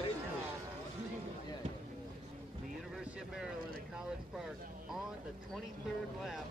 The University of Maryland at College Park on the 23rd lap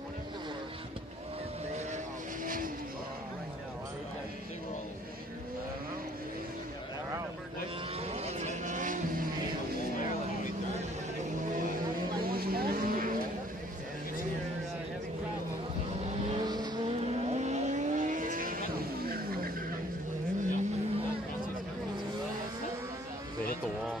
Hit the wall.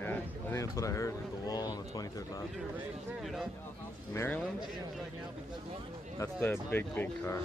Yeah, I think that's what I heard. Hit the wall on the 23rd lap. Maryland? That's the big, big car.